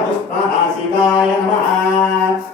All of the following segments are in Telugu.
పుష్పనాశికాయ నమ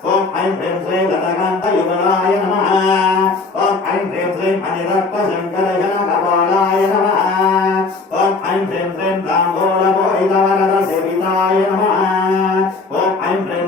ఓం ఐం హ్రీం శ్రీ గతకాంతయుగలాయ నమ ఓం ఐం హ్రీం శ్రీం అనిరత్న శంకరజన కపాలాయ నమ ఓం ఐం హ్రీం శ్రీం తాంబూల మోహితవరద సేవితాయ నమ ఓం ఐం హ్రీం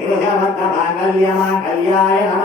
హ్రీం శ్రీం గిరిజవత్తమాంగల్యమాంగల్యాయ నమ.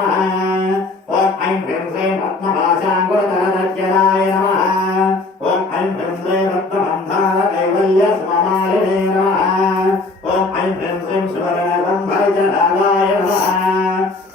ఓం ఐం హ్రీం శ్రీం రత్నపాశాంకురతరదజ్జలాయ నమ. ఓం ఐం హ్రీం శ్రీం రత్నబంధార కైవల్య స్మమాలినే నమ. ఓం ఐం హ్రీం శ్రీం సువర్ణగంభజలాయ నమ.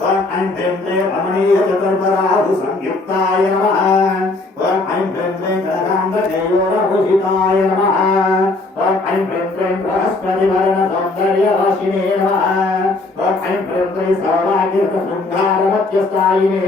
ఓం ఐం హ్రీం శ్రీం రమణీయ చతుర్బరాహు సంయుక్తాయ నమ. ఓం ఐం హ్రీం శ్రీం కనకాంతకేయూరభూషితాయ నమ. శ్రీం సౌభాగ్యత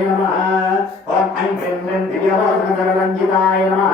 నమ ఓం ఐం హ్రీం శ్రీం దివ్యవర్ణ నమ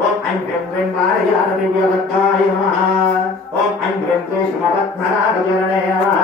ఓం ఐం హ్రీం శ్రీం పారిజాత దివ్యవర్గాయ నమ ఓం ఐం హ్రీం శ్రీ శుభరత్నరాజరణే నమ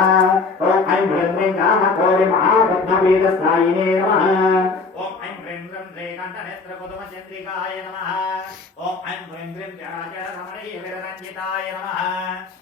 ఓం ఐం హ్రీం కామకోరి మహాపద్మవేదస్థాయినే నమ ఓం ఐం హ్రీం నమ ఓం ఐం హ్రీం విరరంజితాయ నమ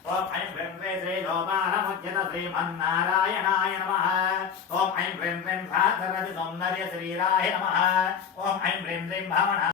ఓం ఐం హ్రీం శ్రీ గోపాలముజ్జత శ్రీమన్నారాయణాయ నమ. ఓం ఐం హ్రీం హ్రీం భారతరతి సౌందర్య శ్రీరాయ నమ. ఓం ఐం హ్రీం హ్రీం భావన